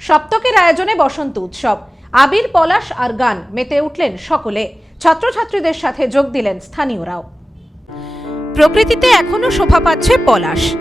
সপ্তকের আয়োজনে বসন্ত উৎসব। আবির, পলাশ আর গান মেতে উঠলেন সকলে। ছাত্রছাত্রীদের সাথে যোগ দিলেন স্থানীয়রাও। প্রকৃতিতে এখনও শোভা পাচ্ছে পলাশ।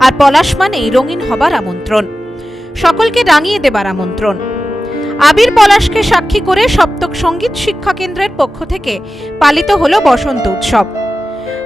আর পলাশ মানেই রঙিন হবার আমন্ত্রণ। সকলকে রাঙিয়ে দেবার আমন্ত্রণ। আবির, পলাশকে সাক্ষী করে সপ্তক সংগীত শিক্ষা কেন্দ্রের পক্ষ থেকে পালিত হল বসন্ত উৎসব।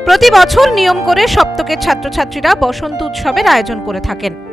প্রতি বছর নিয়ম করে সপ্তকের ছাত্রছাত্রীরা বসন্ত উৎসবের আয়োজন করে থাকেন।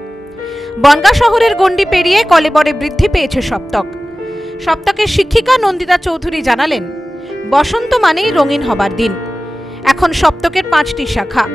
বনগা শহরের গণ্ডি পেরিয়ে কলেবরে বৃদ্ধি পেয়েছে সপ্তক। সপ্তকের শিক্ষিকা নন্দিতা চৌধুরী জানালেন, বসন্ত মানেই রঙিন হবার দিন। এখন সপ্তকের পাঁচটি শাখা।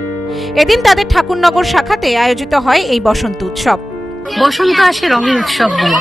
এদিন তাদের ঠাকুরনগর শাখাতে আয়োজিত হয় এই বসন্ত উৎসব। বসন্ত আসে রঙের উৎসব বলে।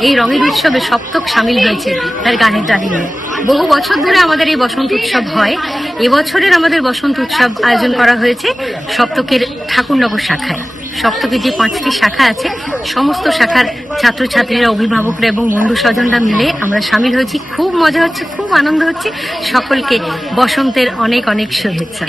এই রঙের উৎসবে সপ্তক সামিল হয়েছে তার গানের টানে নিয়ে বহু বছর ধরে আমাদের এই বসন্ত উৎসব হয়। এবছরের আমাদের বসন্ত উৎসব আয়োজন করা হয়েছে সপ্তকের ঠাকুরনগর শাখায়। সপ্তকের যে পাঁচটি শাখা আছে সমস্ত শাখার ছাত্রছাত্রীরা অভিভাবকরা এবং বন্ধু স্বজনরা মিলে আমরা সামিল হয়েছি। খুব মজা হচ্ছে খুব আনন্দ হচ্ছে। সকলকে বসন্তের অনেক অনেক শুভেচ্ছা।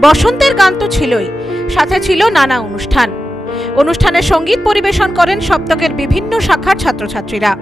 বসন্তের গান তো ছিলই সাথে ছিল নানা অনুষ্ঠান। অনুষ্ঠানে সংগীত পরিবেশন করেন সপ্তকের বিভিন্ন শাখার ছাত্রছাত্রীরা।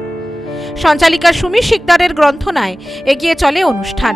সঞ্চালিকা সুমি শিকদারের গ্রন্থনায় এগিয়ে চলে অনুষ্ঠান।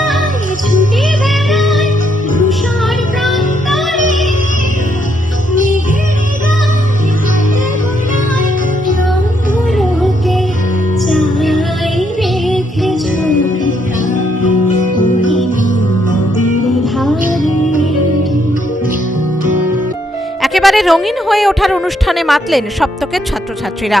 একেবারে রঙিন হয়ে ওঠার অনুষ্ঠানে মাতলেন সপ্তকের ছাত্রছাত্রীরা।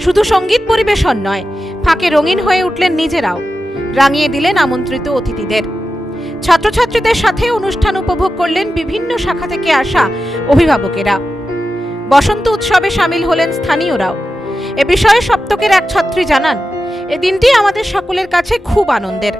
শুধু সংগীত পরিবেশন নয়, ফাঁকে রঙিন হয়ে উঠলেন নিজেরাও। রাঙিয়ে দিলেন আমন্ত্রিত অতিথিদের। ছাত্রছাত্রীদের সাথে অনুষ্ঠান উপভোগ করলেন বিভিন্ন শাখা থেকে আসা অভিভাবকেরা। বসন্ত উৎসবে সামিল হলেন স্থানীয়রাও। এ বিষয়ে সপ্তকের এক ছাত্রী জানান, এ দিনটি আমাদের সকলের কাছে খুব আনন্দের।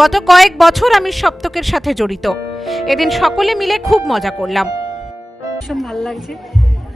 গত কয়েক বছর আমি সপ্তকের সাথে জড়িত। এদিন সকলে মিলে খুব মজা করলাম। ভীষণ ভালো লাগছে।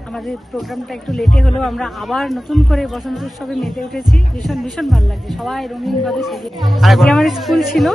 আমাদের প্রোগ্রামটা একটু লেটে হলেও আমরা আবার নতুন করে বসন্ত উৎসবে মেতে উঠেছি। ভীষণ ভীষণ ভালো লাগছে। সবাই রঙিনভাবে সেজে আজকে আমার স্কুল ছিল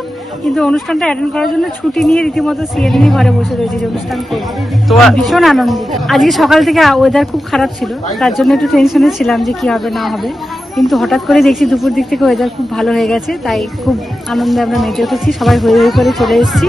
কিন্তু অনুষ্ঠানটা অ্যাটেন্ড করার জন্য ছুটি নিয়ে রীতিমতো সিএল নিয়ে ঘরে বসে রয়েছে যে অনুষ্ঠান করব। ভীষণ আনন্দিত। আজকে সকাল থেকে ওয়েদার খুব খারাপ ছিল তার জন্য একটু টেনশনে ছিলাম যে কি হবে না হবে। কিন্তু হঠাৎ করে দেখছি দুপুর দিক থেকে ওয়েদার খুব ভালো হয়ে গেছে তাই খুব আনন্দে আমরা মেতে উঠেছি। সবাই হই হই করে চলে এসেছি।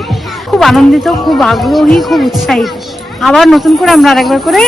খুব আনন্দিত খুব আগ্রহী খুব উৎসাহিত। আবার নতুন করে আমরা আরেকবার করে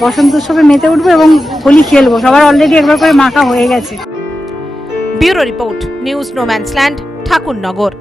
বসন্ত উৎসবে মেতে উঠবো এবং হোলি খেলব। সবার অলরেডি একবার করে মাখা হয়ে গেছে। Bureau report news no man's land Thakurnagar.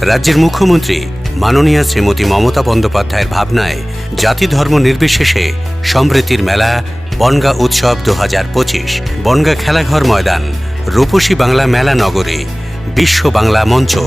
রাজ্যের মুখ্যমন্ত্রী মাননীয়া শ্রীমতী মমতা বন্দ্যোপাধ্যায়ের ভাবনায় জাতি ধর্ম নির্বিশেষে সমৃদ্ধির মেলা বনগা উৎসব দু হাজার পঁচিশ বনগা খেলাঘর ময়দান রূপসী বাংলা মেলা নগরে বিশ্ব বাংলা মঞ্চ।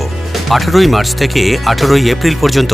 আঠারোই মার্চ থেকে আঠারোই এপ্রিল পর্যন্ত